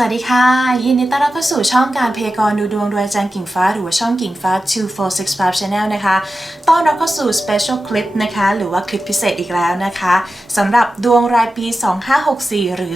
สวัสดีค่ะ ยินดีต้อนรับเข้าสู่ช่องการเพยากรดูดวงโดยอาจารย์กิ่งฟ้า หรือว่าช่องกิ่งฟ้า 2465 Channel นะคะต้อนรับเข้าสู่ Special Clip นะคะ หรือว่าคลิปพิเศษอีกแล้วนะคะสำหรับดวงรายปี 2564 หรือ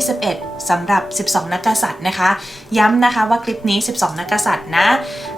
2021 สำหรับ 12 นักกษัตริย์นะคะ ย้ำนะคะว่าคลิปนี้ 12 นักกษัตริย์นะ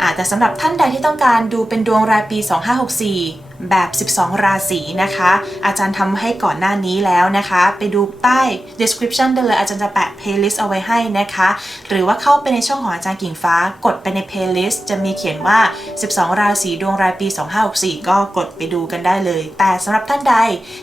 อาแต่สำหรับท่านใดที่ต้องการดูเป็นดวงรายปี 2564 แบบ 12 ราศีนะคะ อาจารย์ทำให้ก่อนหน้านี้แล้วนะคะ ไปดูใต้ description ได้เลยอาจารย์จะแปะ playlist เอาไว้ให้นะคะ หรือว่าเข้าไปในช่องของอาจารย์กิ่งฟ้ากดไปใน playlist จะมีเขียนว่า 12 ราศีดวงรายปี 2564 ก็กดไปดูกันได้เลย แต่สำหรับท่านใด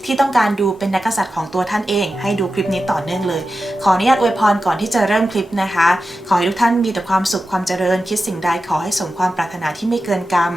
ที่ต้องการดูเป็นนักกษัตริย์ของตัวท่านเอง ให้ดูคลิปนี้ต่อเนื่องเลย ขออนุญาตอวยพรก่อนที่จะเริ่มคลิปนะคะ ขอให้ทุกท่านมีแต่ความสุขความเจริญคิดสิ่งใดขอให้สมความปรารถนาที่ไม่เกินกรรม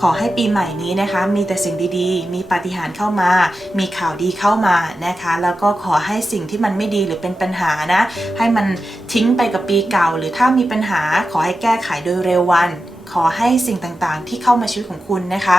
ขอให้ปีใหม่นี้นะคะ มีแต่สิ่งดีๆ มีปาฏิหาริย์เข้ามา มีข่าวดีเข้ามานะคะ แล้วก็ขอให้สิ่งที่มันไม่ดีหรือเป็นปัญหานะ ให้มันทิ้งไปกับปีเก่า หรือถ้ามีปัญหาขอให้แก้ไขโดยเร็ววัน ขอให้สิ่งต่างๆ ที่เข้ามาชีวิตของคุณนะคะ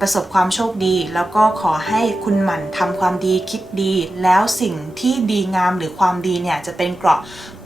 ประสบความโชคดี แล้วก็ขอให้คุณหมั่นทำความดีคิดดี แล้วสิ่งที่ดีงามหรือความดีเนี่ยจะเป็นเกราะ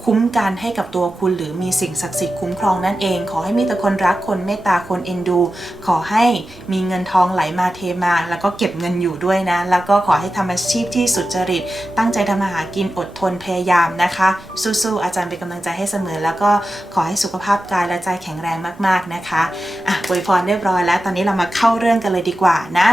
คุ้มกันให้กับตัวคุณหรือมีสิ่งศักดิ์สิทธิ์คุ้มครองนั่นเอง ขอให้มีแต่คนรักคนเมตตาคนเอ็นดู ขอให้มีเงินทองไหลมาเทมา แล้วก็เก็บเงินอยู่ด้วยนะ แล้วก็ขอให้ทำอาชีพที่สุจริต ตั้งใจทำมาหากินอดทนพยายามนะคะ สู้ๆอาจารย์เป็นกำลังใจให้เสมอ แล้วก็ขอให้สุขภาพกายและใจแข็งแรงมากๆนะคะอะอวยพรเรียบร้อยแล้ว ตอนนี้เรามาเข้าเรื่องกันเลยดีกว่านะ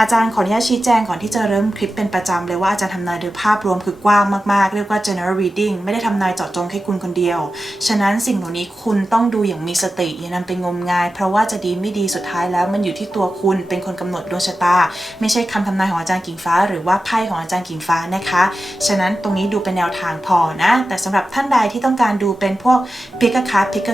อาจารย์ขออนุญาตชี้แจงก่อนที่จะเริ่มคลิปเป็นประจำเลยว่าอาจารย์ทำนายโดยภาพรวมคือกว้างมากๆ เรียกว่า general reading ไม่ได้ทำนายเจาะจงแค่คุณคนเดียว ฉะนั้นสิ่งเหล่านี้คุณต้องดูอย่างมีสติอย่านำไปงมงาย เพราะว่าจะดีไม่ดีสุดท้ายแล้ว มันอยู่ที่ตัวคุณเป็นคนกำหนดดวงชะตา ไม่ใช่คำทำนายของอาจารย์กิ่งฟ้า หรือว่าไพ่ของอาจารย์กิ่งฟ้านะคะ ฉะนั้นตรงนี้ดูเป็นแนวทางพอนะ แต่สำหรับท่านใดที่ต้องการดูเป็นพวกพิกคาร์ดพิก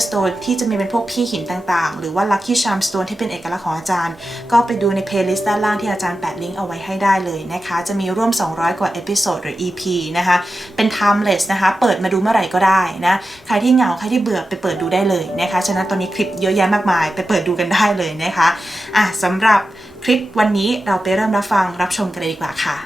สโตนที่จะมีเป็นพวกพี่หินต่างๆ หรือว่า lucky charm stone ที่เป็นเอกลักษณ์ของอาจารย์ ก็ไปดูใน playlist ด้านล่างที่อาจารย์แปะลิงก์เอาไว้ให้ได้เลยนะคะ จะมีร่วม 200 กว่าเอพิโซดหรือ EP นะคะ เป็น timeless นะคะ เปิดมาดูเมื่อไหร่ก็ได้นะ ใครที่เหงาใครที่เบื่อไปเปิดดูได้เลยนะคะ ฉะนั้นตอนนี้คลิปเยอะแยะมากมาย ไปเปิดดูกันได้เลยนะคะอะสำหรับคลิปวันนี้เราไปเริ่มรับฟังรับชมกันเลยดีกว่าค่ะ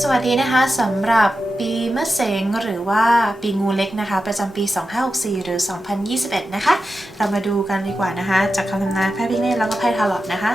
สวัสดีนะคะสำหรับปีมะเสงหรือว่าปีงูเล็กนะคะ ประจำปี 2564 หรือ 2021 นะคะ เรามาดูกันดีกว่านะคะ จากคำทำนายไพ่พิเนตแล้วก็ไพ่ทาร์ลอตนะคะ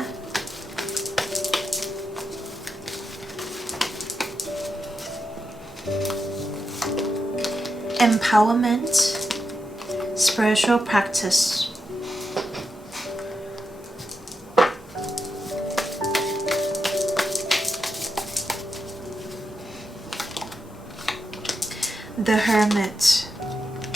empowerment spiritual practice. The hermit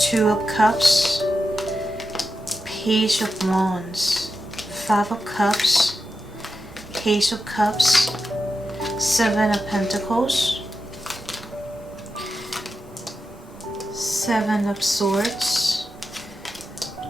two of cups page of wands five of cups page of cups seven of pentacles Seven of Swords,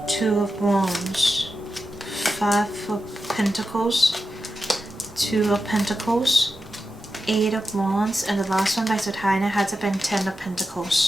Two of Wands, Five of Pentacles, Two of Pentacles, Eight of Wands, and the last one ใบสุดท้ายนะคะจะเป็น Ten of Pentacles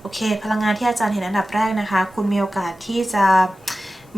โอเค พลังงานที่อาจารย์เห็นอันดับแรกนะคะ คุณมีโอกาสที่จะ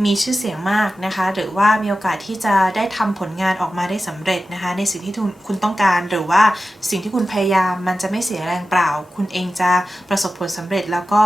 มีชื่อเสียงมากนะคะ หรือว่ามีโอกาสที่จะได้ทำผลงานออกมาได้สำเร็จนะคะ ในสิ่งที่คุณต้องการหรือว่าสิ่งที่คุณพยายามมันจะไม่เสียแรงเปล่า คุณเองจะประสบผลสำเร็จ แล้วก็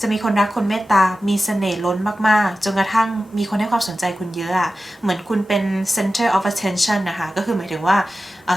จะมีคนรักคนเมตตา มีเสน่ห์ล้นมากๆ จนกระทั่งมีคนให้ความสนใจคุณเยอะอะเหมือนคุณเป็น center of attention นะคะ ก็คือหมายถึงว่า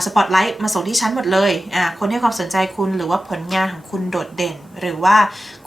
สปอตไลท์มาส่งที่ชั้นหมดเลยอ่าคนให้ความสนใจคุณหรือว่าผลงานของคุณโดดเด่น หรือว่า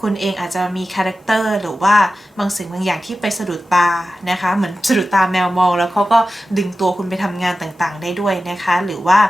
คุณเองอาจจะมีคาแรคเตอร์หรือว่าบางสิ่งบางอย่างที่ไปสะดุดตานะคะเหมือนสะดุดตาแมวมอง แล้วเขาก็ดึงตัวคุณไปทำงานต่างๆ ได้ด้วยนะคะ หรือว่า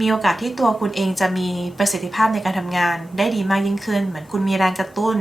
มีโอกาสที่ตัวคุณเองจะมีประสิทธิภาพในการทำงานได้ดีมากยิ่งขึ้น เหมือนคุณมีแรงกระตุ้น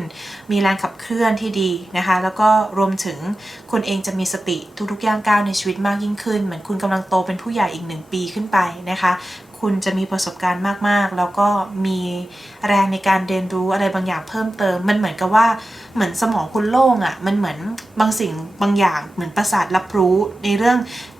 มีแรงขับเคลื่อนที่ดีนะคะ แล้วก็รวมถึงคุณเองจะมีสติทุกๆย่างก้าวในชีวิตมากยิ่งขึ้น เหมือนคุณกำลังโตเป็นผู้ใหญ่อีกหนึ่งปีขึ้นไปนะคะคุณจะมีประสบการณ์มากๆ แล้วก็มีแรงในการเรียนรู้อะไรบางอย่างเพิ่มเติม มันเหมือนกับว่าเหมือนสมองคุณโล่งอะ่ะ มันเหมือนบางสิ่งบางอย่างเหมือนประสาทรับรู้ในเรื่อง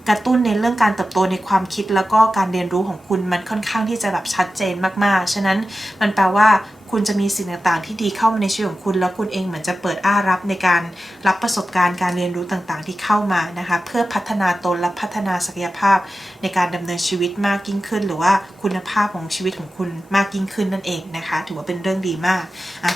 กระตุ้นในเรื่องการเติบโตในความคิดแล้วก็การเรียนรู้ของคุณมันค่อนข้างที่จะแบบชัดเจนมากๆ ฉะนั้นมันแปลว่า คุณจะมีสิ่งต่างๆ ที่ดีเข้ามาในชีวิตของคุณ แล้วคุณเองเหมือนจะเปิดอ้ารับในการรับประสบการณ์การเรียนรู้ต่างๆ ที่เข้ามานะคะ เพื่อพัฒนาตนและพัฒนาศักยภาพในการดำเนินชีวิตมากยิ่งขึ้น หรือว่าคุณภาพของชีวิตของคุณมากยิ่งขึ้นนั่นเองนะคะ ถือว่าเป็นเรื่องดีมาก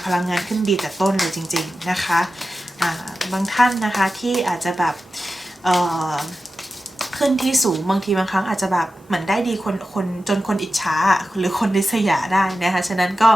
พลังงานขึ้นดีแต่ต้นเลยจริง ๆนะคะบางท่านนะคะที่อาจจะแบบขึ้นที่สูงบางทีบางครั้งอาจจะแบบเหมือนได้ดีคนคนจนคนอิจฉาหรือคนริษยาได้นะคะ ฉะนั้นก็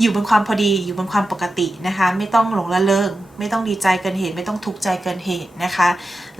อยู่บนความพอดีอยู่บนความปกตินะคะ ไม่ต้องหลงละเลงไม่ต้องดีใจเกินเหตุ ไม่ต้องทุกข์ใจเกินเหตุนะคะ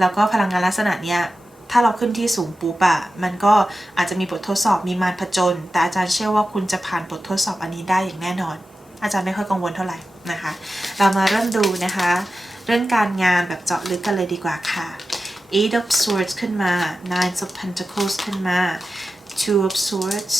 แล้วก็พลังงานลักษณะเนี้ยถ้าเราขึ้นที่สูงปุ๊บอะมันก็อาจจะมีบททดสอบมีมารผจญแต่อาจารย์เชื่อว่าคุณจะผ่านบททดสอบอันนี้ได้อย่างแน่นอน อาจารย์ไม่ค่อยกังวลเท่าไหร่นะคะ เรามาเริ่มดูนะคะ เรื่องการงานแบบเจาะลึกกันเลยดีกว่าค่ะ Eight of Swords ขึ้นมา Nine of Pentacles ขึ้นมา Two of Swords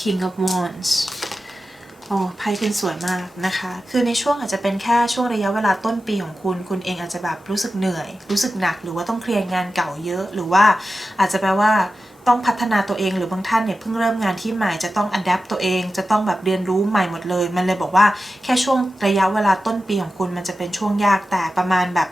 King of Wands โอ้ไพ่ขึ้นสวยมากนะคะ คือในช่วงอาจจะเป็นแค่ช่วงระยะเวลาต้นปีของคุณ คุณเองอาจจะแบบรู้สึกเหนื่อย รู้สึกหนัก หรือว่าต้องเคลียร์งานเก่าเยอะ หรือว่าอาจจะแปลว่าต้องพัฒนาตัวเองหรือบางท่านเนี่ยเพิ่งเริ่มงานที่ใหม่จะต้องอัดแอปตัวเอง จะต้องแบบเรียนรู้ใหม่หมดเลย มันเลยบอกว่าแค่ช่วงระยะเวลาต้นปีของคุณมันจะเป็นช่วงยากแต่ประมาณแบบ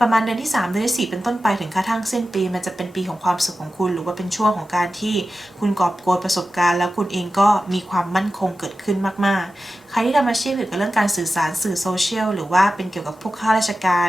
ประมาณเดือนที่ 3 เดือนที่4เป็นต้นไปถึงกระทั่งสิ้นปี มันจะเป็นปีของความสุขของคุณ หรือว่าเป็นช่วงของการที่คุณกอบโกยประสบการณ์ แล้วคุณเองก็มีความมั่นคงเกิดขึ้นมาก ๆ ใครที่ทำอาชีพเกี่ยวกับเรื่องการสื่อสารสื่อโซเชียลหรือว่าเป็นเกี่ยวกับพวกข้าราชการ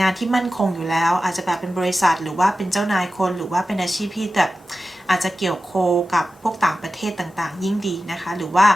งานที่มั่นคงอยู่แล้ว อาจจะแบบเป็นบริษัท หรือว่าเป็นเจ้านายคน หรือว่าเป็นอาชีพที่แบบ อาจจะเกี่ยวโคกับพวกต่างประเทศต่างๆ ยิ่งดีนะคะ หรือว่า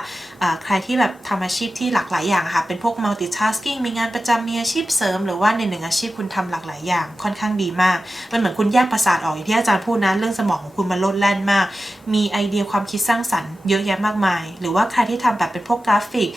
ใครที่แบบทำอาชีพที่หลากหลายอย่างค่ะ เป็นพวก multitasking มีงานประจำมีอาชีพเสริม หรือว่าในหนึ่งอาชีพคุณทำหลากหลายอย่างค่อนข้างดีมากมันเหมือนคุณแยกประสาทออกอย่างที่อาจารย์พูดนะเรื่องสมองของคุณมันโลดแล่นมาก มีไอเดียความคิดสร้างสรรค์เยอะแยะมากมาย หรือว่าใครที่ทำแบบเป็นพวกกราฟิก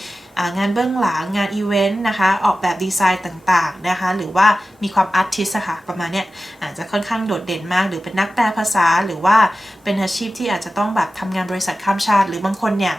งานเบื้องหลังงานอีเวนต์นะคะออกแบบดีไซน์ต่างๆนะคะหรือว่ามีความอาร์ติสค่ะประมาณเนี้ยอาจจะค่อนข้างโดดเด่นมาก หรือเป็นนักแปลภาษาหรือว่าเป็นอาชีพที่อาจจะต้องแบบทำงานบริษัทข้ามชาติ หรือบางคนเนี่ย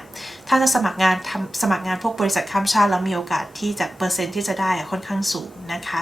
ถ้าจะสมัครงานทำสมัครงานพวกบริษัทข้ามชาติ แล้วมีโอกาสที่จะเปอร์เซ็นต์ที่จะได้ค่อนข้างสูงนะคะ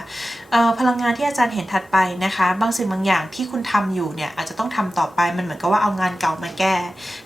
พลังงานที่อาจารย์เห็นถัดไปนะคะ บางสิ่งบางอย่างที่คุณทำอยู่เนี่ยอาจจะต้องทำต่อไปมันเหมือนกับว่าเอางานเก่ามาแก้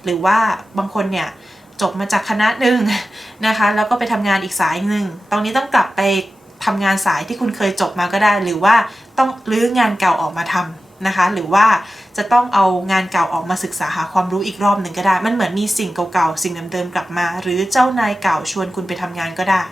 หรือว่าบางคนเนี่ย จบมาจากคณะหนึ่งนะคะ แล้วก็ไปทำงานอีกสายหนึ่งตอนนี้ต้องกลับไปทำงานสายที่คุณเคยจบมาก็ได้ หรือว่าต้องรื้องานเก่าออกมาทำ นะคะ หรือว่าจะต้องเอางานเก่าออกมาศึกษาหาความรู้อีกรอบหนึ่งก็ได้ มันเหมือนมีสิ่งเก่าๆ สิ่งเดิมๆกลับมา หรือเจ้านายเก่าชวนคุณไปทำงานก็ได้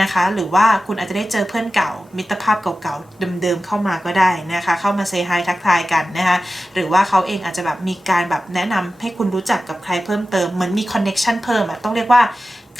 นะคะ หรือว่าคุณอาจจะได้เจอเพื่อนเก่า มิตรภาพเก่าๆเดิมๆเข้ามาก็ได้นะคะ เข้ามาเซฮายทักทายกันนะคะ หรือว่าเขาเองอาจจะแบบมีการแบบแนะนำให้คุณรู้จักกับใครเพิ่มเติม เหมือนมีคอนเน็ชันเพิ่มอะต้องเรียกว่า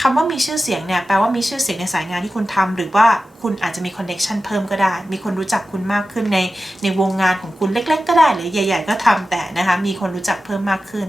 คำว่ามีชื่อเสียงเนี่ยแปลว่ามีชื่อเสียงในสายงานที่คุณทำหรือว่าคุณอาจจะมีคอนเน็ชันเพิ่มก็ได้ มีคนรู้จักคุณมากขึ้นในในวงงานของคุณเล็ก ๆ ก็ได้ หรือใหญ่ ๆ ก็ทำแต่นะคะมีคนรู้จักเพิ่มมากขึ้น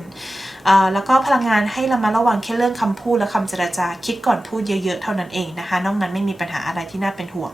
แล้วก็พลังงานให้เรามาระวังแค่เรื่องคำพูดและคำเจรจาคิดก่อนพูดเยอะ ๆ เท่านั้นเองนะคะนอกนั้นไม่มีปัญหาอะไรที่น่าเป็นห่วง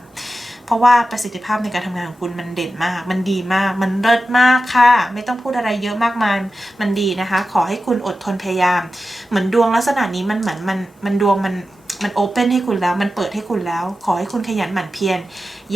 เพราะว่าประสิทธิภาพในการทำงานของคุณมันเด่นมาก มันดีมาก มันเลิศมากค่ะ ไม่ต้องพูดอะไรเยอะมากมาย มันดีนะคะ ขอให้คุณอดทนพยายาม เหมือนดวงลักษณะนี้มันเหมือนมันมันดวงมันมันโอเปนให้คุณแล้ว มันเปิดให้คุณแล้ว ขอให้คุณขยันหมั่นเพียร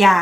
อย่า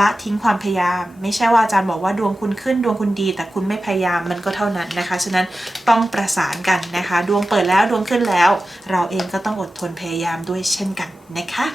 ละทิ้งความพยายาม ไม่ใช่ว่าอาจารย์บอกว่าดวงคุณขึ้นดวงคุณดี แต่คุณไม่พยายามมันก็เท่านั้นนะคะ ฉะนั้นต้องประสานกันนะคะ ดวงเปิดแล้วดวงขึ้นแล้ว เราเองก็ต้องอดทนพยายามด้วยเช่นกันนะคะ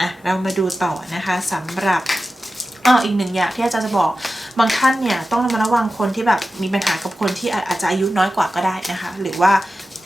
อะเรามาดูต่อนะคะสำหรับอ้ออีกหนึ่งอย่างที่อาจารย์จะบอกบางท่านเนี่ยต้องระมัดระวังคนที่แบบมีปัญหากับคนที่อาจจะอายุน้อยกว่าก็ได้นะคะ หรือว่า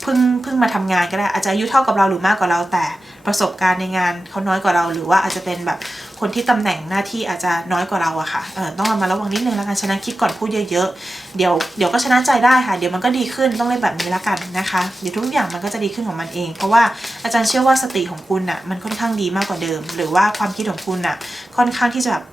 เพิ่งเพิ่งมาทำงานก็ได้อาจจะอายุเท่ากับเราหรือมากกว่าเราแต่ประสบการณ์ในงานเขาน้อยกว่าเรา หรือว่าอาจจะเป็นแบบ คนที่ตำแหน่งหน้าที่อาจจะน้อยกว่าเราอะค่ะเออต้องระมัดระวังนิดนึงแล้วกันฉะนั้นคิดก่อนพูดเยอะๆเดี๋ยวเดี๋ยวก็ชนะใจได้ค่ะ เดี๋ยวมันก็ดีขึ้นต้องเล่นแบบนี้ละกันนะคะเดี๋ยวทุกอย่างมันก็จะดีขึ้นของมันเอง เพราะว่าอาจารย์เชื่อว่าสติของคุณอะมันค่อนข้างดีมากกว่าเดิม หรือว่าความคิดของคุณอะค่อนข้างที่จะแบบ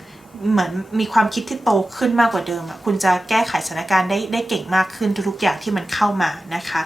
เหมือนมีความคิดที่โตขึ้นมากกว่าเดิมอะคุณจะแก้ไขสถานการณ์ได้ได้เก่งมากขึ้นทุกๆอย่างที่มันเข้ามานะคะ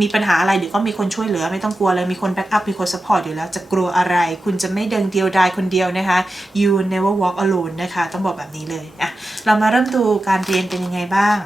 มีปัญหาอะไรเดี๋ยวก็มีคนช่วยเหลือไม่ต้องกลัวเลยมีคนแบ็กอัพมีคนสปอร์ตอยู่แล้วจะกลัวอะไร คุณจะไม่เดินเดียวดายคนเดียวนะคะ you never walk alone นะคะ ต้องบอกแบบนี้เลยอะเรามาเริ่มดูการเรียนเป็นยังไงบ้าง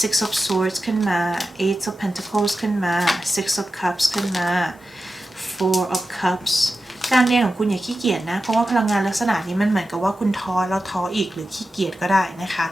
six of swords ขึ้นมา eight of pentacles ขึ้นมา six of cups ขึ้นมา four of cups การเรียนของคุณอย่าขี้เกียจนะ เพราะว่าพลังงานลักษณะนี้มันเหมือนกับว่าคุณท้อแล้วท้ออีกหรือขี้เกียจก็ได้นะคะ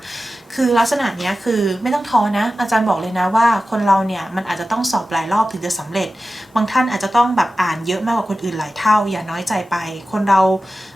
คือลักษณะนี้คือไม่ต้องท้อนะ อาจารย์บอกเลยนะว่าคนเราเนี่ยมันอาจจะต้องสอบหลายรอบถึงจะสำเร็จ บางท่านอาจจะต้องแบบอ่านเยอะมากกว่าคนอื่นหลายเท่า อย่าน้อยใจไป คนเรา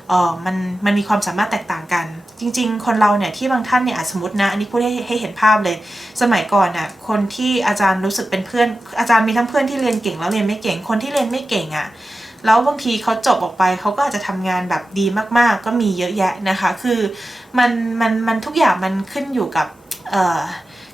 เออมันมันมีความสามารถแตกต่างกัน จริง ๆ คนเราเนี่ยที่บางท่านเนี่ยอาจสมมตินะอันนี้พูดให้ให้เห็นภาพเลย สมัยก่อนน่ะคนที่อาจารย์รู้สึกเป็นเพื่อนอาจารย์มีทั้งเพื่อนที่เรียนเก่งแล้วเรียนไม่เก่งคนที่เรียนไม่เก่งอะ่ะ แล้วบางทีเขาจบออกไปเขาก็อาจจะทำงานแบบดีมากๆ ก็มีเยอะแยะนะคะ คือมันมันมันทุกอย่างมันขึ้นอยู่กับ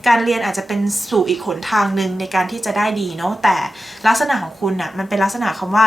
การเรียนอาจจะเป็นสู่อีกหนทางหนึ่งในการที่จะได้ดีเนาะแต่ลักษณะของคุณอะ่ะมันเป็นลักษณะคำว่า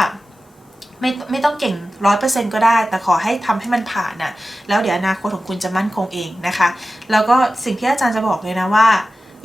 ไม่ไม่ต้องเก่งร้อยเปอร์เซ็นก็ได้ แต่ขอให้ทำให้มันผ่านน่ะ แล้วเดี๋ยวอนาคตของคุณจะมั่นคงเองนะคะ แล้วก็สิ่งที่อาจารย์จะบอกเลยนะว่า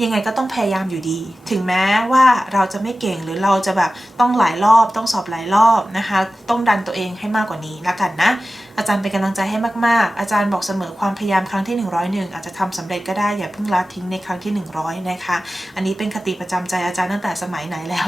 ยังไงก็ต้องพยายามอยู่ดี ถึงแม้ว่าเราจะไม่เก่งหรือเราจะแบบต้องหลายรอบต้องสอบหลายรอบนะคะ ต้องดันตัวเองให้มากกว่านี้ละกันนะอาจารย์เป็นกำลังใจให้มากๆ อาจารย์บอกเสมอความพยายามครั้งที่ 101 อาจจะทำสำเร็จก็ได้อย่าเพิ่งละทิ้งในครั้งที่ 100 นะคะ อันนี้เป็นคติประจำใจอาจารย์ตั้งแต่สมัยไหนแล้ว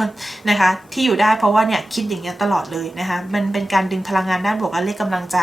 นะคะ ที่อยู่ได้เพราะว่าเนี่ยคิดอย่างเงี้ยตลอดเลยนะคะ มันเป็นการดึงพลังงานด้านบวกและเรียกกำลังใจ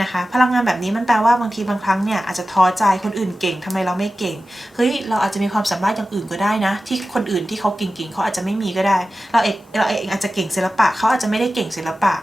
นะคะ พลังงานแบบนี้มันแปลว่าบางทีบางครั้งเนี่ยอาจจะท้อใจคนอื่นเก่งทำไมเราไม่เก่งเฮ้ยเราอาจจะมีความสามารถอย่างอื่นก็ได้นะ ที่คนอื่นที่เขาเก่งๆเขาอาจจะไม่มีก็ได้ เราเองเราเองอาจจะเก่งศิลปะเขาอาจจะไม่ได้เก่งศิลปะ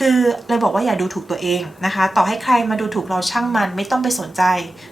คือเลยบอกว่าอย่าดูถูกตัวเองนะคะ ต่อให้ใครมาดูถูกเราช่างมันไม่ต้องไปสนใจ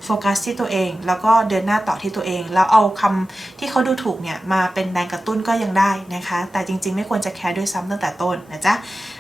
โฟกัสที่ตัวเอง แล้วก็เดินหน้าต่อที่ตัวเอง แล้วเอาคำที่เขาดูถูกเนี่ยมาเป็นแรงกระตุ้นก็ยังได้นะคะ แต่จริงๆ ไม่ควรจะแคร์ด้วยซ้ำตั้งแต่ต้นนะจ๊ะ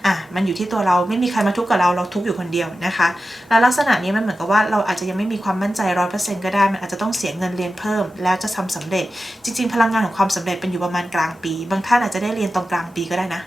อะมันอยู่ที่ตัวเราไม่มีใครมาทุกข์กับเราเราทุกข์อยู่คนเดียวนะคะ แล้วลักษณะนี้มันเหมือนกับว่าเราอาจจะยังไม่มีความมั่นใจร้อยเปอร์เซ็นต์ก็ได้มันอาจจะต้องเสียเงินเรียนเพิ่ม แล้วจะทำสำเร็จ จริง ๆ พลังงานของความสำเร็จเป็นอยู่ประมาณกลางปี บางท่านอาจจะได้เรียนตรงกลางปีก็ได้นะ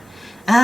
อ่า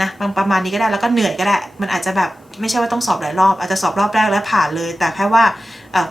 นะบางประมาณนี้ก็ได้แล้วก็เหนื่อยก็ได้ มันอาจจะแบบไม่ใช่ว่าต้องสอบหลายรอบอาจจะสอบรอบแรกแล้วผ่านเลย แต่แค่ว่า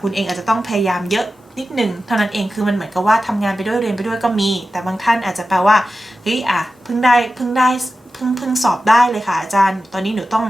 คุณเองอาจจะต้องพยายามเยอะนิดหนึ่งเท่านั้นเองคือมันเหมือนกับว่าทำงานไปด้วยเรียนไปด้วยก็มี แต่บางท่านอาจจะแปลว่าเฮ้ยอะเพิ่งได้เพิ่งได้เพิ่งเพิ่งสอบได้เลยค่ะอาจารย์ ตอนนี้หนูต้อง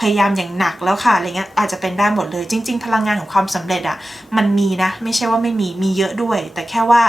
พยายามอย่างหนักแล้วค่ะอะไรเงี้ยอาจจะเป็นได้หมดเลย จริง ๆ พลังงานของความสำเร็จอะมันมีนะ ไม่ใช่ว่าไม่มีมีเยอะด้วย แต่แค่ว่า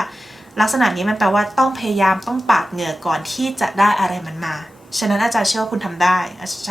ลักษณะนี้มันแปลว่าต้องพยายามต้องปาดเหงื่อก่อนที่จะได้อะไรมันมา ฉะนั้นอาจารย์เชื่อว่าคุณทำได้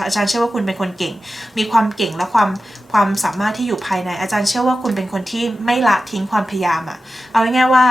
อาจารย์เชื่อว่าคุณเป็นคนเก่ง มีความเก่งและความความสามารถที่อยู่ภายใน อาจารย์เชื่อว่าคุณเป็นคนที่ไม่ละทิ้งความพยายามอะเอาง่ายๆว่า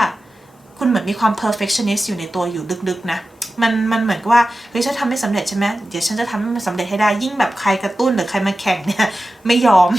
คุณเหมือนมีความ perfectionist อยู่ในตัวอยู่ลึกๆนะมันมันเหมือนกับว่าเฮ้ยฉันทำไม่สำเร็จใช่ไหมเดี๋ยวฉันจะทำให้มันสำเร็จให้ได้ยิ่งแบบใครกระตุ้นหรือใครมาแข่งเนี่ยไม่ยอม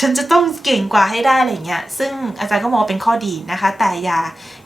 ฉันจะต้องเก่งกว่าให้ได้อะไรเงี้ยซึ่งอาจารย์ก็มองเป็นข้อดีนะคะ แต่อย่า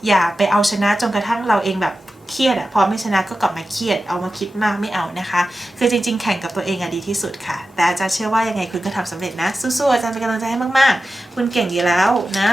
อย่าไปเอาชนะจนกระทั่งเราเองแบบ เครียดอะพอไม่ชนะก็กลับมาเครียดเอามาคิดมากไม่เอานะคะ คือจริง ๆ แข่งกับตัวเองอะดีที่สุดค่ะ แต่อาจารย์เชื่อว่ายังไงคุณก็ทำสำเร็จนะ สู้ๆอาจารย์เป็นกำลังใจให้มากๆ คุณเก่งอยู่แล้วนะ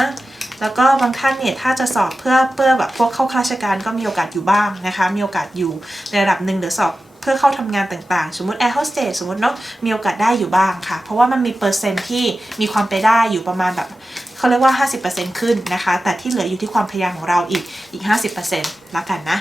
แล้วก็บางท่านเนี่ยถ้าจะสอบเพื่อเพื่อแบบพวกเข้าข้าราชการก็มีโอกาสอยู่บ้างนะคะ มีโอกาสอยู่ในระดับหนึ่งหรือสอบเพื่อเข้าทำงานต่างๆ สมมติแอร์โฮสเตสสมมติเนาะมีโอกาสได้อยู่บ้างค่ะ เพราะว่ามันมีเปอร์เซ็นที่มีความไปได้อยู่ประมาณแบบ เขาเรียกว่า 50%ขึ้นนะคะ แต่ที่เหลืออยู่ที่ความพยายามของเราอีกอีก 50%ละกันนะ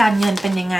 การเงินเป็นยังไง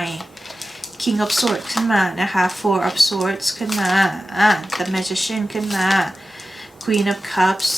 King of Swords ขึ้นมานะคะ Four of Swords ขึ้นมาอ่า The Magician ขึ้นมา Queen of Cups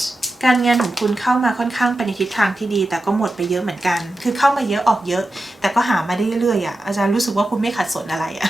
การเงินของคุณเข้ามาค่อนข้างไปในทิศทางที่ดี แต่ก็หมดไปเยอะเหมือนกัน คือเข้ามาเยอะออกเยอะ แต่ก็หามาได้เรื่อยๆอะอาจารย์รู้สึกว่าคุณไม่ขัดสนอะไรอะ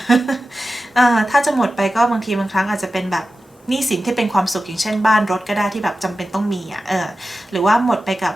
เอ่อถ้าจะหมดไปก็บางทีบางครั้งอาจจะเป็นแบบ นี้สินที่เป็นความสุขอย่างเช่นบ้านรถก็ได้ที่แบบจำเป็นต้องมีอะเออหรือว่าหมดไปกับ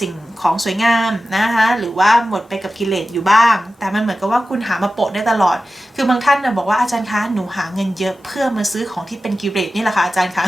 สิ่งของสวยงามนะคะหรือว่าหมดไปกับกิเลสอยู่บ้าง แต่มันเหมือนกับว่าคุณหามาโปะได้ตลอด คือบางท่านนะบอกว่าอาจารย์คะหนูหาเงินเยอะเพื่อมาซื้อของที่เป็นกิเลสนี่แหละค่ะอาจารย์คะ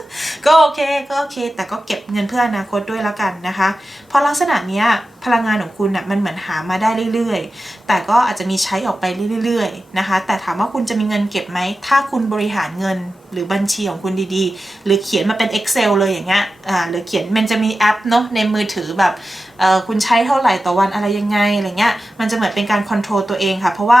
ก็โอเคก็โอเค แต่ก็เก็บเงินเพื่ออนาคตด้วยแล้วกันนะคะ เพราะลักษณะเนี้ย พลังงานของคุณน่ะมันเหมือนหามาได้เรื่อยๆ แต่ก็อาจจะมีใช้ออกไปเรื่อยๆนะคะ แต่ถามว่าคุณจะมีเงินเก็บไหม ถ้าคุณบริหารเงินหรือบัญชีของคุณดีๆ หรือเขียนมาเป็น Excel เลยอย่างเงี้ยอ่าหรือเขียนมันจะมีแอปเนาะในมือถือแบบเอ่อคุณใช้เท่าไหร่ต่อวันอะไรยังไงอะไรเงี้ยมันจะเหมือนเป็นการคอนโทรลตัวเองค่ะ เพราะว่า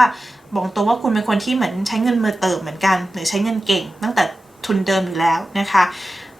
บอกตัวว่าคุณเป็นคนที่เหมือนใช้เงินมือเติมเหมือนกัน หรือใช้เงินเก่งตั้งแต่ทุนเดิมอยู่แล้วนะคะ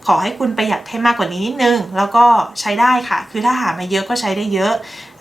ขอให้คุณประหยัดให้มากกว่านี้นิดนึง แล้วก็ใช้ได้ค่ะ คือถ้าหามาเยอะก็ใช้ได้เยอะ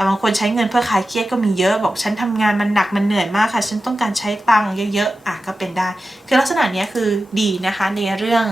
บางคนใช้เงินเพื่อคลายเครียดก็มีเยอะบอกฉันทำงานมันหนักมันเหนื่อยมากค่ะ ฉันต้องการใช้ตังค์เยอะๆอะก็เป็นได้ คือลักษณะนี้คือดีนะคะในเรื่อง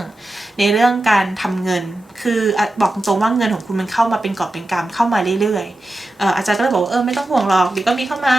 ในเรื่องการทำเงิน คืออบอกตรงๆว่าเงินของคุณมันเข้ามาเป็นกอบเป็นกำเข้ามาเรื่อยๆออาจารย์ก็เลยบอกว่าเออไม่ต้องห่วงหรอกเดี๋ยวก็มีเข้ามา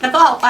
แล้วก็ออกไป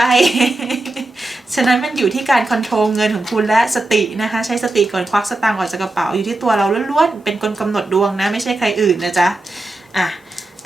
ฉะนั้นมันอยู่ที่การคอนโทรลเงินของคุณและสตินะคะ ใช้สติก่อนควักสตางค์ออกจากกระเป๋าอยู่ที่ตัวเราล้วนๆเป็นคนกำหนดดวงนะ ไม่ใช่ใครอื่นนะจ๊ะอะ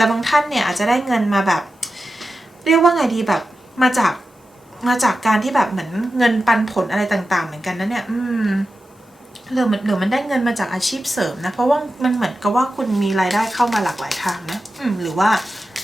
แต่บางท่านเนี่ยอาจจะได้เงินมาแบบ เรียกว่าไงดีแบบมาจากมาจากการที่แบบเหมือนเงินปันผลอะไรต่าง ๆ เหมือนกันนะเนี่ย อืมหรือมันหรือมันได้เงินมาจากอาชีพเสริมนะ เพราะว่ามันเหมือนกับว่าคุณมีรายได้เข้ามาหลากหลายทางนะอืมหรือว่า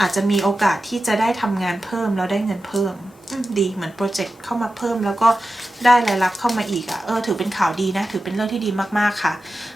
อาจจะมีโอกาสที่จะได้ทำงานเพิ่มแล้วได้เงินเพิ่มอืมดีเหมือนโปรเจกต์เข้ามาเพิ่มแล้วก็ได้รายรับเข้ามาอีกอะ่ะเออถือเป็นข่าวดีนะ ถือเป็นเรื่องที่ดีมากๆค่ะ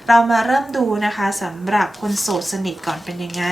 เรามาเริ่มดูนะคะสำหรับคนโสดสนิทก่อนเป็นยังไง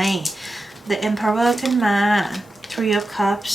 The Emperor ขึ้นมา Three of Cups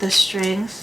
The Strength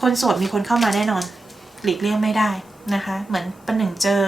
คนโสดมีคนเข้ามาแน่นอน หลีกเลี่ยงไม่ได้นะคะ เหมือนเป็นหนึ่งเจอ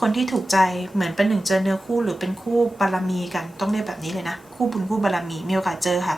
คนที่ถูกใจเหมือนเป็นหนึ่งเจอเนื้อคู่หรือเป็นคู่บารมีกันต้องเรียกแบบนี้เลยนะ คู่บุญคู่บารมีมีโอกาสเจอค่ะ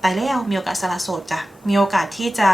แต่แล้วมีโอกาสสละโสดจ้ะมีโอกาสที่จะ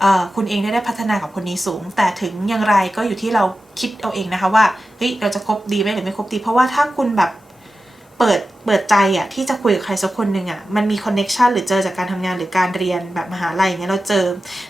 เอ่อคุณเองได้ได้พัฒนากับคนนี้สูง แต่ถึงอย่างไรก็อยู่ที่เราคิดเอาเองนะคะว่าเฮ้ยเราจะคบดีไหมหรือไม่คบดี เพราะว่าถ้าคุณแบบ เปิดเปิดใจอะที่จะคุยกับใครสักคนหนึ่งอะมันมีคอนเน็ชันหรือเจอจากการทำงานหรือการเรียนแบบมหาลัยเงี้ยเราเจอ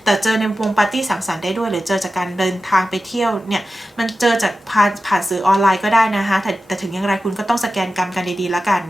แต่เจอในวงปาร์ตี้สังสรรค์ได้ด้วย หรือเจอจากการเดินทางไปเที่ยวเนี่ยมันเจอจากผ่านผ่านสื่อออนไลน์ก็ได้นะคะแต่แต่ถึงอย่างไรคุณก็ต้องสแกนกรรมกันดีๆแล้วกัน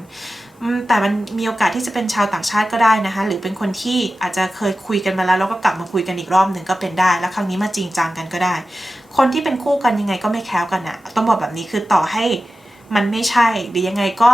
แต่มันมีโอกาสที่จะเป็นชาวต่างชาติก็ได้นะคะ หรือเป็นคนที่อาจจะเคยคุยกันมาแล้วแล้วก็กลับมาคุยกันอีกรอบหนึ่งก็เป็นได้ แล้วครั้งนี้มาจริงจังกันก็ได้ คนที่เป็นคู่กันยังไงก็ไม่แคล้วกันอะต้องบอกแบบนี้คือต่อให้ มันไม่ใช่ หรือยังไงก็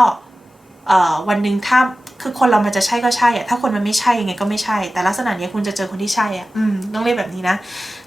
เอ่อวันหนึ่งถ้าคือคนเรามันจะใช่ก็ใช่อะถ้าคนมันไม่ใช่ยังไงก็ไม่ใช่ แต่ลักษณะนี้คุณจะเจอคนที่ใช่อะอืมต้องเรียกแบบนี้นะ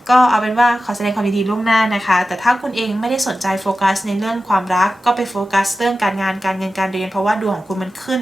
ก็เอาเป็นว่าขอแสดงความยินดีล่วงหน้านะคะ แต่ถ้าคุณเองไม่ได้สนใจโฟกัสในเรื่องความรัก ก็ไปโฟกัสเรื่องการงานการเงินการเรียน เพราะว่าดวงของคุณมันขึ้น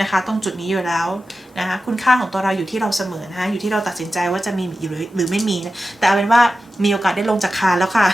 นะคะ ตรงจุดนี้อยู่แล้วนะคะคุณค่าของตัวเราอยู่ที่เราเสมอนะคะอยู่ที่เราตัดสินใจว่าจะมีหรือหรือไม่มีนะแต่เอาเป็นว่ามีโอกาสได้ลงจากคานแล้วค่ะ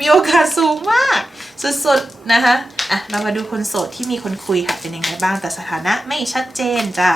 มีโอกาสสูงมาก สุดๆ นะคะอะเรามาดูคนโสดที่มีคนคุยค่ะเป็นยังไงบ้างแต่สถานะไม่ชัดเจนจ้ะ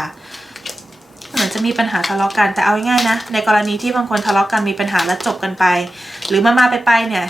เหมือนจะมีปัญหาทะเลาะกันแต่เอาง่ายๆนะ ในกรณีที่บางคนทะเลาะกันมีปัญหาแล้วจบกันไป หรือมามาไปไปเนี่ย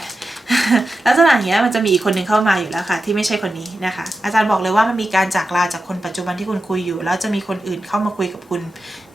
ลักษณะอย่างเงี้ยมันจะมีอีกคนหนึ่งเข้ามาอยู่แล้วค่ะ ที่ไม่ใช่คนนี้นะคะ อาจารย์บอกเลยว่ามันมีการจากลาจากคนปัจจุบันที่คุณคุยอยู่ แล้วจะมีคนอื่นเข้ามาคุยกับคุณ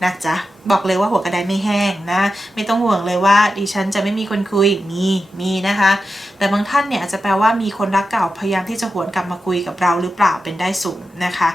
นะจ๊ะบอกเลยว่าหัวกระไดไม่แห้งนะ ไม่ต้องห่วงเลยว่าดิฉันจะไม่มีคนคุยมีมีนะคะ แต่บางท่านเนี่ยอาจจะแปลว่ามีคนรักเก่าพยายามที่จะหวนกลับมาคุยกับเราหรือเปล่าเป็นได้สูงนะคะ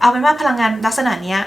เอาเป็นว่าพลังงานลักษณะเนี้ย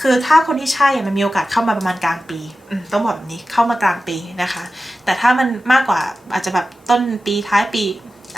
คือถ้าคนที่ใช่มันมีโอกาสเข้ามาประมาณกลางปีต้องบอกแบบนี้เข้ามากลางปีนะคะ แต่ถ้ามันมากกว่าอาจจะแบบต้นปีท้ายปี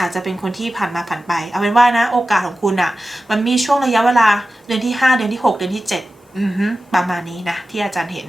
อาจจะเป็นคนที่ผ่านมาผ่านไป เอาเป็นว่านะโอกาสของคุณอะมันมีช่วงระยะเวลาเดือนที่ 5 เดือนที่ 6 เดือนที่7อือฮึประมาณนี้นะที่อาจารย์เห็น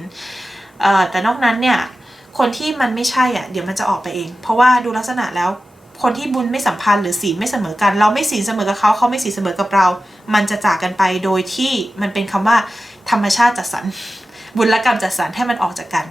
แต่นอกนั้นเนี่ยคนที่มันไม่ใช่อะเดี๋ยวมันจะออกไปเอง เพราะว่าดูลักษณะแล้ว คนที่บุญไม่สัมพันธ์หรือศีลไม่เสมอกัน เราไม่ศีลเสมอกับเขาเขาไม่ศีลเสมอกับเรา มันจะจากกันไปโดยที่มันเป็นคำว่าธรรมชาติจัดสรรบุญและกรรมจัดสรรให้มันออกจากกัน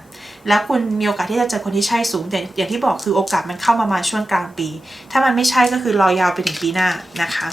แล้วคุณมีโอกาสที่จะเจอคนที่ใช่สูงแต่อย่างที่บอกคือโอกาสมันเข้ามามาช่วงกลางปี ถ้ามันไม่ใช่ก็คือรอยาวไปถึงปีหน้านะคะ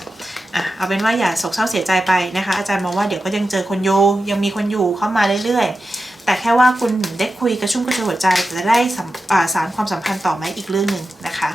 อะเอาเป็นว่าอย่าโศกเศร้าเสียใจไปนะคะ อาจารย์มองว่าเดี๋ยวก็ยังเจอคนโยยังมีคนอยู่เข้ามาเรื่อยๆ แต่แค่ว่าคุณได้คุยกระชุ่มกระชวยหัวใจจะได้สาสารความสัมพันธ์ต่อไหมอีกเรื่องหนึ่งนะคะ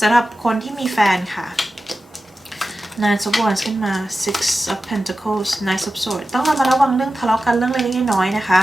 สำหรับคนที่มีแฟนค่ะ Nine of Wands ขึ้นมา Six of Pentacles Nine of Swords ต้องระมัดระวังเรื่องทะเลาะกันเรื่องเล็กๆน้อยๆนะคะ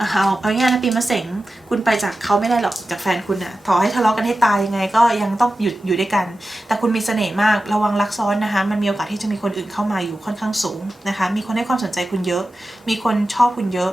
อะเอาเอาง่ายนะปีมะเสงคุณไปจากเขาไม่ได้หรอกจากแฟนคุณอะต่อให้ทะเลาะกันให้ตายยังไงก็ยังต้องหยุดอยู่ด้วยกัน แต่คุณมีเสน่ห์มากระวังรักซ้อนนะคะ มันมีโอกาสที่จะมีคนอื่นเข้ามาอยู่ค่อนข้างสูงนะคะ มีคนให้ความสนใจคุณเยอะ มีคนชอบคุณเยอะ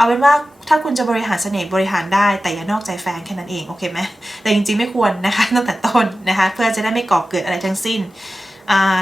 เอาเป็นว่าถ้าคุณจะบริหารเสน่ห์บริหารได้แต่อย่านอกใจแฟนแค่นั้นเองโอเคไหมแต่จริงๆไม่ควรนะคะตั้งแต่ต้นนะคะ เพื่อจะได้ไม่ก่อเกิดอะไรทั้งสิ้น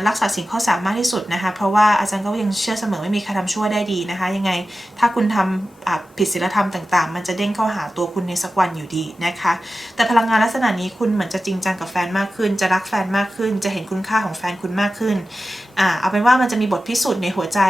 รักษาสิ่งข้อสามมากที่สุดนะคะ เพราะว่าอาจารย์ก็ยังเชื่อเสมอไม่มีใครทำชั่วได้ดีนะคะ ยังไงถ้าคุณทำผิดศีลธรรมต่าง ๆ มันจะเด้งเข้าหาตัวคุณในสักวันอยู่ดีนะคะ แต่พลังงานลักษณะนี้คุณเหมือนจะจริงจังกับแฟนมากขึ้น จะรักแฟนมากขึ้น จะเห็นคุณค่าของแฟนคุณมากขึ้นอ่าเอาเป็นว่ามันจะมีบทพิสูจน์ในหัวใจ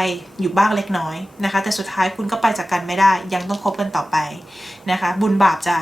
อยู่บ้างเล็กน้อยนะคะ แต่สุดท้ายคุณก็ไปจากกันไม่ได้ ยังต้องคบกันต่อไปนะคะ บุญบาปจ้ะ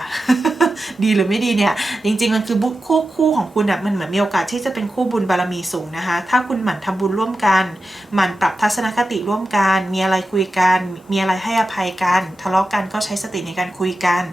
ดีหรือไม่ดีเนี่ย จริง ๆ มันคือบุคู่คู่ของคุณอะมันเหมือนมีโอกาสที่จะเป็นคู่บุญบารมีสูงนะคะ ถ้าคุณหมั่นทำบุญร่วมกัน หมั่นปรับทัศนคติร่วมกัน มีอะไรคุยกัน มีอะไรให้อภัยกัน ทะเลาะกันก็ใช้สติในการคุยกัน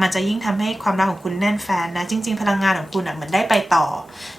มันจะยิ่งทำให้ความรักของคุณแน่นแฟนนะ จริง ๆ พลังงานของคุณอะเหมือนได้ไปต่อ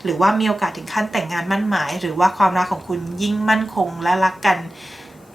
หรือว่ามีโอกาสถึงขั้นแต่งงานมั่นหมาย หรือว่าความรักของคุณยิ่งมั่นคงและรักกัน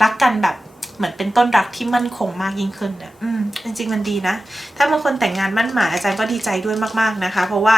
รักกันแบบ เหมือนเป็นต้นรักที่มั่นคงมากยิ่งขึ้นเนี่ยอืมจริง ๆ มันดีนะ ถ้าบางคนแต่งงานมั่นหมายอาจารย์ก็ดีใจด้วยมากๆนะคะ เพราะว่า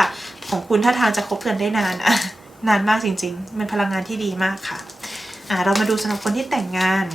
ของคุณถ้าทางจะคบกันได้นานอะนานมากจริงๆเป็นพลังงานที่ดีมากค่ะอ่าเรามาดูสำหรับคนที่แต่งงาน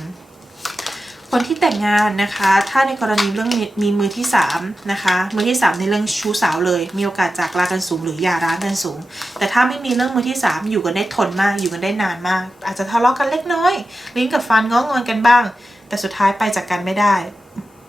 คนที่แต่งงานนะคะ ถ้าในกรณีเรื่องมีมีมือที่สามนะคะ มือที่สามในเรื่องชู้สาวเลย มีโอกาสจากลากันสูงหรือหย่าร้างกันสูง แต่ถ้าไม่มีเรื่องมือที่สามอยู่กันได้ทนมาก อยู่กันได้นานมาก อาจจะทะเลาะกันเล็กน้อย ลิ้นกับฟันง้องอนกันบ้าง แต่สุดท้ายไปจากกันไม่ได้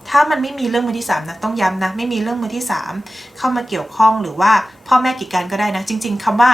ถ้ามันไม่มีเรื่องมือที่สามนะต้องย้ำนะ ไม่มีเรื่องมือที่สามเข้ามาเกี่ยวข้องหรือว่าพ่อแม่กีดกันก็ได้นะ จริง ๆคำว่า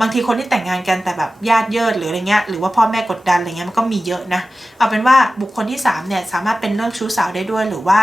บางทีคนที่แต่งงานกันแต่แบบญาติเยิดหรืออะไรเงี้ยหรือว่าพ่อแม่กดดันอะไรเงี้ยมันก็มีเยอะนะ เอาเป็นว่าบุคคลที่สามเนี่ยสามารถเป็นเรื่องชู้สาวได้ด้วย หรือว่า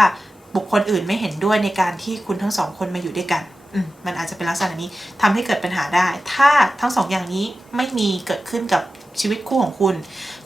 บุคคลอื่นไม่เห็นด้วยในการที่คุณทั้งสองคนมาอยู่ด้วยกันอืมมันอาจจะเป็นลักษณะนี้ทำให้เกิดปัญหาได้ ถ้าทั้งสองอย่างนี้ไม่มีเกิดขึ้นกับชีวิตคู่ของคุณ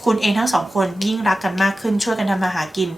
คุณเองทั้งสองคนยิ่งรักกันมากขึ้นช่วยกันทำมาหากิน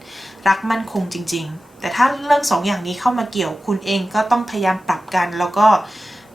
รักมั่นคงจริง ๆ แต่ถ้าเรื่องสองอย่างนี้เข้ามาเกี่ยว คุณเองก็ต้องพยายามปรับกัน แล้วก็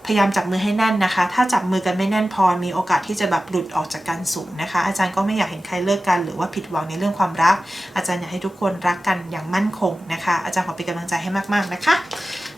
พยายามจับมือให้แน่นนะคะ ถ้าจับมือกันไม่แน่นพอมีโอกาสที่จะแบบหลุดออกจากกันสูงนะคะ อาจารย์ก็ไม่อยากเห็นใครเลิกกันหรือว่าผิดหวังในเรื่องความรัก อาจารย์อยากให้ทุกคนรักกันอย่างมั่นคงนะคะ อาจารย์ขอเป็นกำลังใจให้มากๆนะคะ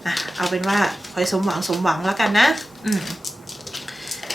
อะเอาเป็นว่าคอยสมหวังสมหวังแล้วกันนะ อืม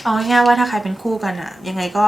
เอาง่ายๆว่าถ้าใครเป็นคู่กันอะยังไงก็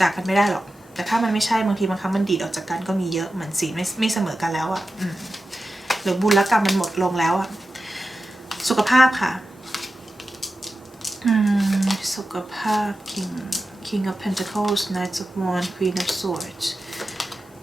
จากกันไม่ได้หรอก แต่ถ้ามันไม่ใช่บางทีบางครั้งมันดีดออกจากกันก็มีเยอะเหมือนสีไม่ไม่เสมอกันแล้วอะอืมหรือบุญและกรรมมันหมดลงแล้วอะสุขภาพค่ะสุขภาพ King King of Pentacles Knights of Wands Queen of Swords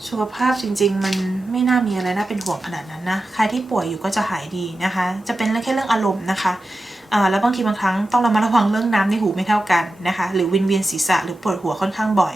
สุขภาพจริง ๆ มันไม่น่ามีอะไรน่าเป็นห่วงขนาดนั้นนะ ใครที่ป่วยอยู่ก็จะหายดีนะคะ จะเป็นแค่เรื่องอารมณ์นะคะอ่าแล้วบางทีบางครั้งต้องระมัดระวังเรื่องน้ำในหูไม่เท่ากันนะคะ หรือวินเวียนศีรษะหรือปวดหัวค่อนข้างบ่อย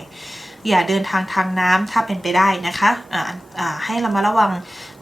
อย่าเดินทางทางน้ำถ้าเป็นไปได้นะคะอ่าอ่าให้เรามาระวัง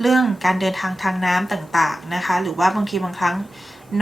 เรื่องการเดินทางทางน้ำต่างๆนะคะ หรือว่าบางทีบางครั้ง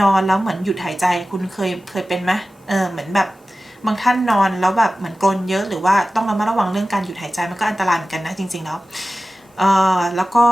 นอนแล้วเหมือนหยุดหายใจคุณเคยเคยเป็นไหมเออเหมือนแบบบางท่านนอนแล้วแบบเหมือนกรนเยอะหรือว่าต้องระมัดระวังเรื่องการหยุดหายใจมันก็อันตรายเหมือนกันนะจริงๆแล้วเอ่อแล้วก็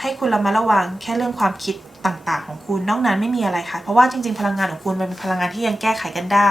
ให้คุณระมัดระวังแค่เรื่องความคิดต่างๆ ของคุณนอกนั้นไม่มีอะไรค่ะ เพราะว่าจริงๆ พลังงานของคุณมันเป็นพลังงานที่ยังแก้ไขกันได้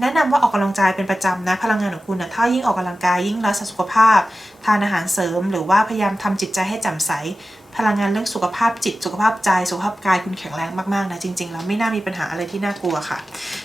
แนะนำว่าออกกำลังกายเป็นประจำนะพลังงานของคุณนะถ้ายิ่งออกกำลังกายยิ่งรักษาสุขภาพ ทานอาหารเสริม หรือว่าพยายามทำจิตใจให้แจ่มใส พลังงานเรื่องสุขภาพจิต สุขภาพใจ สุขภาพกายคุณแข็งแรงมากๆนะจริงๆแล้วไม่น่ามีปัญหาอะไรที่น่ากลัวค่ะ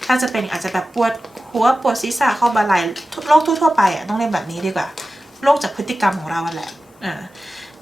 ถ้าจะเป็นอาจจะแบบปวดหัวปวดศีรษะเข้าบาไหลโรคทั่วๆไปอะต้องเรียกแบบนี้ดีกว่าโรคจากพฤติกรรมของเราแหละอ่า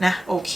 นะโอเค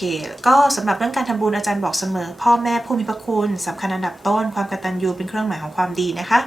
ก็สำหรับเรื่องการทำบุญอาจารย์บอกเสมอ พ่อแม่ผู้มีพระคุณสำคัญอันดับต้น ความกตัญญูเป็นเครื่องหมายของความดีนะคะ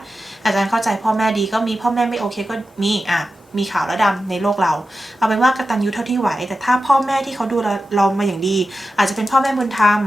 อาจารย์เข้าใจพ่อแม่ดีก็มีพ่อแม่ไม่โอเคก็มีอะมีขาวและดำในโลกเรา เอาเป็นว่ากตัญญูเท่าที่ไหว แต่ถ้าพ่อแม่ที่เขาดูแลเรามาอย่างดี อาจจะเป็นพ่อแม่บุญธรรม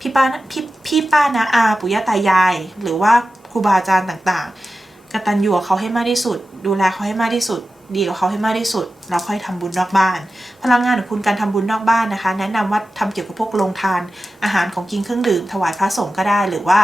พี่ป้าพี่พี่ป้านะอาปู่ย่าตายาย หรือว่าครูบาอาจารย์ต่างๆกตัญญูกับเขาให้มากที่สุด ดูแลเขาให้มากที่สุด ดีกับเขาให้มากที่สุดแล้วค่อยทำบุญนอกบ้าน พลังงานของคุณการทำบุญนอกบ้านนะคะ แนะนำว่าทำเกี่ยวกับพวกโรงทาน อาหารของกินเครื่องดื่ม ถวายพระสงฆ์ก็ได้ หรือว่า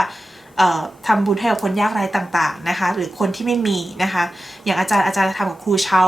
เอ่อทำบุญให้กับคนยากไร้ต่างๆนะคะ หรือคนที่ไม่มีนะคะ อย่างอาจารย์อาจารย์ทำกับครูเชา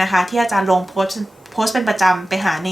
นะคะ ที่อาจารย์ลงโพสต์โพสต์เป็นประจำไปหาใน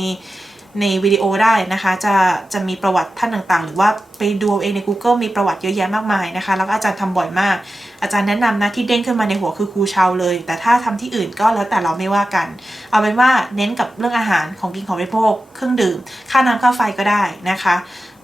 ในวิดีโอได้นะคะ จะจะมีประวัติท่านต่างๆ หรือว่าไปดูเองใน Google มีประวัติเยอะแยะมากมายนะคะ แล้วก็อาจารย์ทำบ่อยมาก อาจารย์แนะนำนะที่เด้งขึ้นมาในหัวคือครูเชาเลย แต่ถ้าทำที่อื่นก็แล้วแต่เราไม่ว่ากัน เอาเป็นว่าเน้นกับเรื่องอาหารของกินของบริโภคเครื่องดื่ม ค่าน้ำค่าไฟก็ได้นะคะ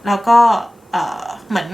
แล้วก็เหมือน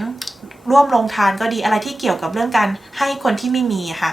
ร่วมลงทานก็ดีอะไรที่เกี่ยวกับเรื่องการให้คนที่ไม่มีค่ะ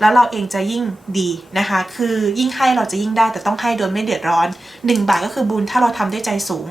แล้วเราเองจะยิ่งดีนะคะ คือยิ่งให้เราจะยิ่งได้แต่ต้องให้โดยไม่เดือดร้อน 1 บาทก็คือบุญถ้าเราทำด้วยใจสูง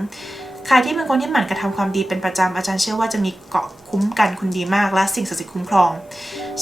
ใครที่เป็นคนที่หมั่นกระทำความดีเป็นประจำอาจารย์เชื่อว่าจะมีเกาะคุ้มกันคุณดีมาก และสิ่งศักดิ์สิทธิ์คุ้มครอง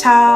ชาว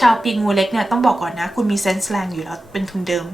ชาวปีงูเล็กเนี่ยต้องบอกก่อนนะ คุณมีเซนส์แรงอยู่แล้วเป็นทุนเดิม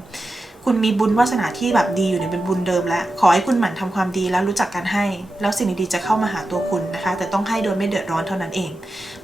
คุณมีบุญวาสนาที่แบบดีอยู่ในเป็นบุญเดิมแล้ว ขอให้คุณหมั่นทำความดีแล้วรู้จักการให้ แล้วสิ่งดีๆจะเข้ามาหาตัวคุณนะคะ แต่ต้องให้โดยไม่เดือดร้อนเท่านั้นเอง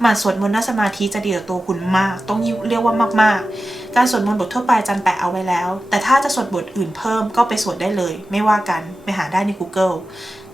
หมั่นสวดมนต์นั่งสมาธิจะดีต่อตัวคุณมาก ต้องเรียกว่ามากๆ การสวดมนต์บททั่วไปจันแปะเอาไว้แล้ว แต่ถ้าจะสวดบทอื่นเพิ่มก็ไปสวดได้เลย ไม่ว่ากันไปหาได้ใน Google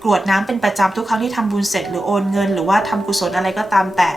กรวดน้ำเป็นประจำทุกครั้งที่ทำบุญเสร็จหรือโอนเงิน หรือว่าทำกุศลอะไรก็ตามแต่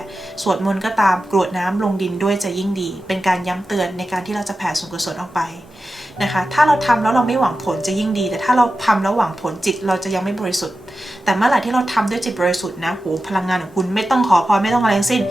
สวดมนต์ก็ตามกรวดน้ำลงดินด้วยจะยิ่งดี เป็นการย้ำเตือนในการที่เราจะแผ่ส่วนกุศลออกไป นะคะ ถ้าเราทำแล้วเราไม่หวังผลจะยิ่งดี แต่ถ้าเราทำแล้วหวังผลจิตเราจะยังไม่บริสุทธิ์ แต่เมื่อไหร่ที่เราทำด้วยจิตบริสุทธิ์นะโหพลังงานของคุณไม่ต้องขอพรไม่ต้องอะไรทั้งสิ้น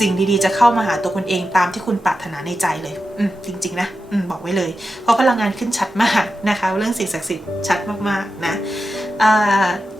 สิ่งดีๆจะเข้ามาหาตัวคุณเองตามที่คุณปรารถนาในใจเลย อืมจริง ๆ นะอืมบอกไว้เลย เพราะพลังงานขึ้นชัดมากนะคะ เรื่องสิ่งศักดิ์สิทธิ์ชัดมากๆนะ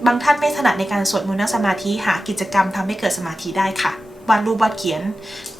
บางท่านไม่ถนัดในการสวดมนต์นั่งสมาธิหากิจกรรมทำให้เกิดสมาธิได้ค่ะวาดรูปวาดเขียน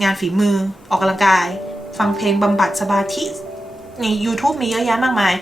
งานฝีมือ ออกกำลังกาย ฟังเพลงบำบัดสมาธิ ใน YouTube มีเยอะแยะมากมาย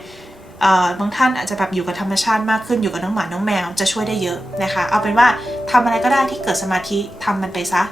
เอ่อบางท่านอาจจะแบบอยู่กับธรรมชาติมากขึ้นอยู่กับน้องหมาน้องแมวจะช่วยได้เยอะนะคะ เอาเป็นว่าทำอะไรก็ได้ที่เกิดสมาธิทำมันไปซะ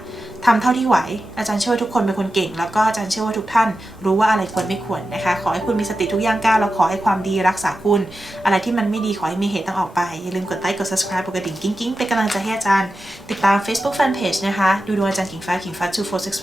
ทำเท่าที่ไหว อาจารย์เชื่อว่าทุกคนเป็นคนเก่ง แล้วก็อาจารย์เชื่อว่าทุกท่าน รู้ว่าอะไรควรไม่ควรนะคะ ขอให้คุณมีสติทุกย่างก้าวแล้วขอให้ความดีรักษาคุณ อะไรที่มันไม่ดีขอให้มีเหตุต้องออกไป อย่าลืมกดไลค์กด subscribe กดกระดิ่งกิ้งกิ้งเป็นกำลังใจให้อาจารย์ ติดตาม Facebook Fanpage นะคะ ดูดวงอาจารย์กิ่งฟ้ากิ่งฟ้า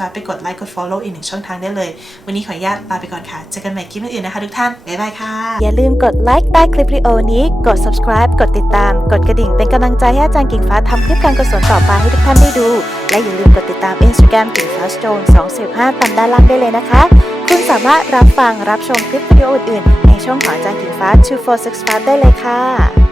2465ไปกดไลค์กด follow อีกหนึ่งช่องทางได้เลย วันนี้ขออนุญาตลาไปก่อนค่ะเจอกันใหม่คลิปอื่นๆนะคะทุกท่านบ๊ายบายค่ะอย่าลืมกดไลค์ใต้คลิปวิดีโอนี้กด subscribe กดติดตาม กดกระดิ่งเป็นกำลังใจให้อาจารย์กิ่งฟ้าทำคลิปการกุศลต่อไปให้ทุกท่านได้ดู และอย่าลืมกดติดตาม Instagram กิ่งฟ้า Stone 245ตามด้านล่างได้เลยนะคะ คุณสามารถรับฟังรับชมคลิปวิดีโออื่นๆในช่องของอาจารย์กิ่งฟ้า 2465 ได้เลยค่ะ